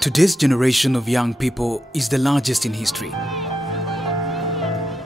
Today's generation of young people is the largest in history.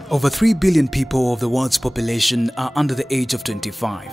Over 3 billion people of the world's population are under the age of 25.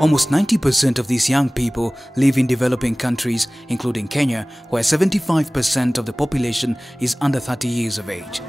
Almost 90% of these young people live in developing countries, including Kenya, where 75% of the population is under 30 years of age.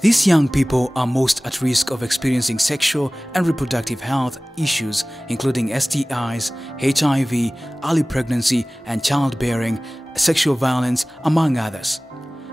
These young people are most at risk of experiencing sexual and reproductive health issues including STIs, HIV, early pregnancy and childbearing, sexual violence, among others.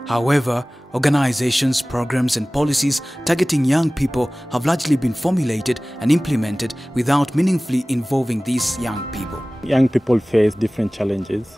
However, organizations, programs and policies targeting young people have largely been formulated and implemented without meaningfully involving these young people. Young people face different challenges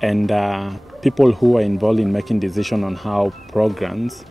and uh, people who are involved in making decisions on how programs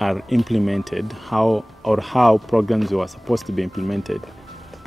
are implemented, how or how programs were supposed to be implemented,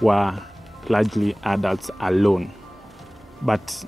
were largely adults alone. But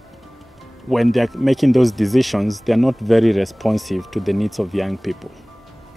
when they're making those decisions, they're not very responsive to the needs of young people.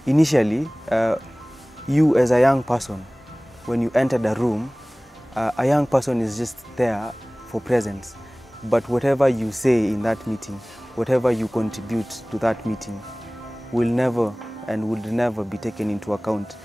Initially, uh, you as a young person, when you enter the room, uh, a young person is just there for presence. But whatever you say in that meeting, whatever you contribute to that meeting, will never and would never be taken into account.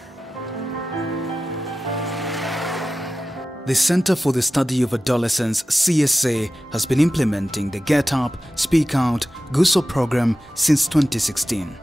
The Center for the Study of Adolescence CSA has been implementing the Get Up, Speak Out, GUSO program since 2016.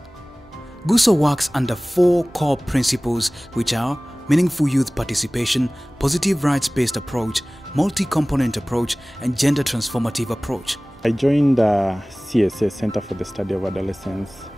GUSO works under four core principles which are meaningful youth participation, positive rights-based approach, multi-component approach and gender transformative approach. I joined the CSA Center for the Study of Adolescence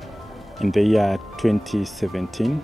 in the year 2017.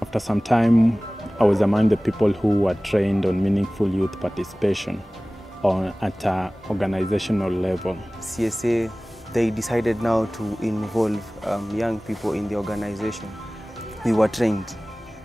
After some time, I was among the people who were trained on meaningful youth participation on, at an organizational level. CSA, they decided now to involve um, young people in the organization. We were trained,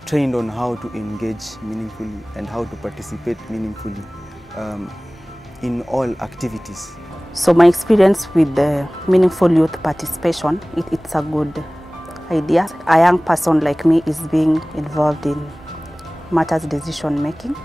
trained on how to engage meaningfully and how to participate meaningfully um, in all activities. So my experience with the meaningful youth participation, it, it's a good idea. A young person like me is being involved in matters decision making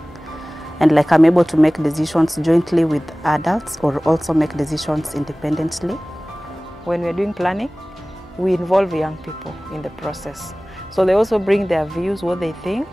and like I'm able to make decisions jointly with adults or also make decisions independently. When we're doing planning, we involve young people in the process. So they also bring their views, what they think,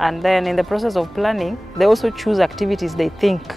and then in the process of planning, they also choose activities they think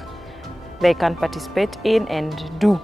they can participate in and do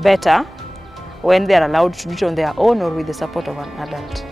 better when they are allowed to do it on their own or with the support of an adult.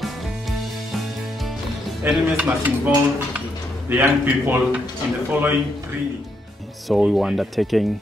Elements must involve the young people in the following three. So we were undertaking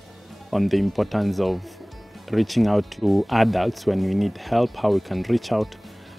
on the importance of reaching out to adults when we need help, how we can reach out,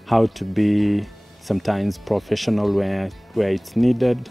how to be sometimes professional where, where it's needed.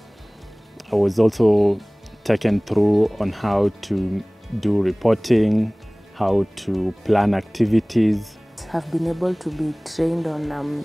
I was also taken through on how to do reporting, how to plan activities. Have been able to be trained on um,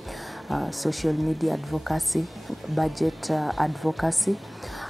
uh, social media advocacy, budget uh, advocacy.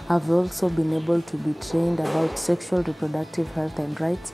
I've also been able to be trained about sexual reproductive health and rights.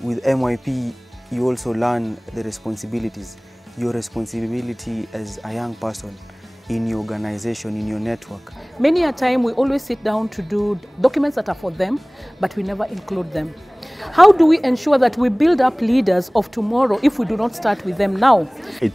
With MYP, you also learn the responsibilities, your responsibility as a young person in your organization, in your network. Many a time we always sit down to do documents that are for them, but we never include them. How do we ensure that we build up leaders of tomorrow if we do not start with them now? It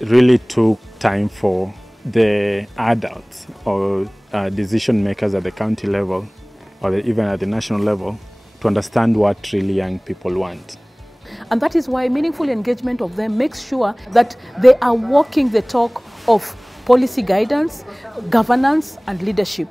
really took time for the adults or uh, decision makers at the county level or the, even at the national level to understand what really young people want. And that is why meaningful engagement of them makes sure that they are walking the talk of policy guidance, governance and leadership.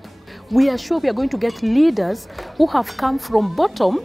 We are sure we are going to get leaders who have come from bottom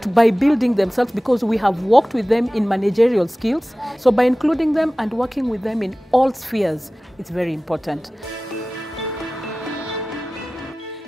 to, by building themselves because we have worked with them in managerial skills. So by including them and working with them in all spheres, it's very important.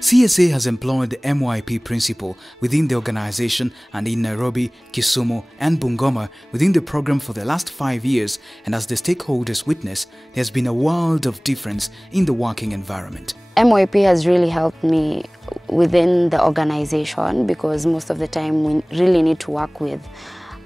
CSA has employed the MYP principle within the organization and in Nairobi, Kisumu and Bungoma within the program for the last five years and as the stakeholders witness, there has been a world of difference in the working environment. MYP has really helped me within the organization because most of the time we really need to work with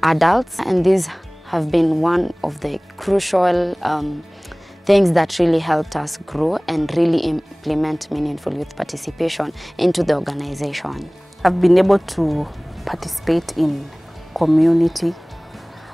adults and these have been one of the crucial um, things that really helped us grow and really implement meaningful youth participation into the organization. I've been able to participate in community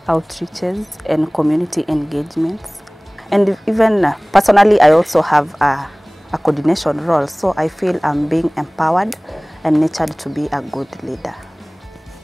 outreaches and community engagements. And even uh, personally, I also have a, a coordination role, so I feel I'm being empowered and nurtured to be a good leader.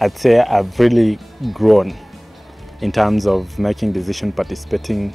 I'd say I've really grown in terms of making decision, participating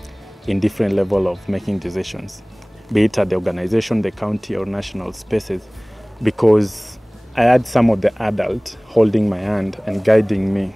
in different level of making decisions, be it at the organization, the county or national spaces, because I had some of the adult holding my hand and guiding me.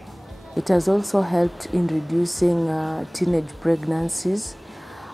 It has also helped in reducing uh, teenage pregnancies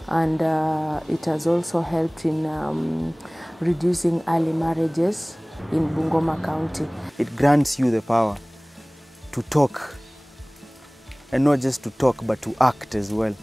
and uh, it has also helped in um, reducing early marriages in Bungoma County. It grants you the power to talk and not just to talk but to act as well.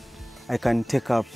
I can take up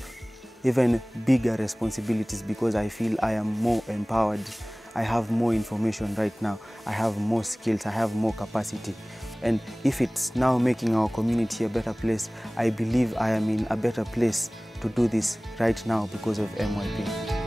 even bigger responsibilities because I feel I am more empowered. I have more information right now. I have more skills. I have more capacity. And if it's now making our community a better place, I believe I am in a better place to do this right now because of MYP.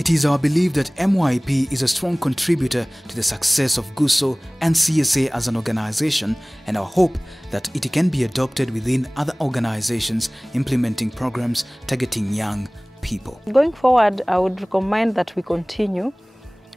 It is our belief that MYP is a strong contributor to the success of GUSO and CSA as an organization and our hope that it can be adopted within other organizations implementing programs targeting young people. Going forward, I would recommend that we continue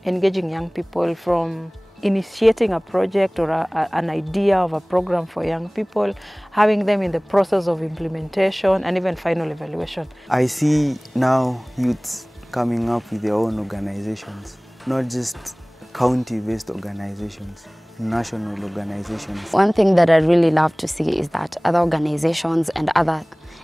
engaging young people from initiating a project or a, a, an idea of a program for young people, having them in the process of implementation and even final evaluation. I see now youths coming up with their own organizations, not just county-based organizations, national organizations. One thing that I really love to see is that other organizations and other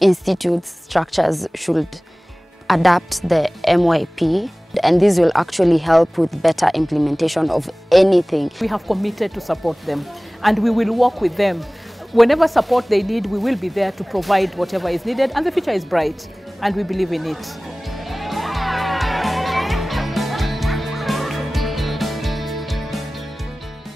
institutes, structures should adapt the MYP and this will actually help with better implementation of anything. We have committed to support them and we will work with them. Whenever support they need, we will be there to provide whatever is needed and the future is bright and we believe in it.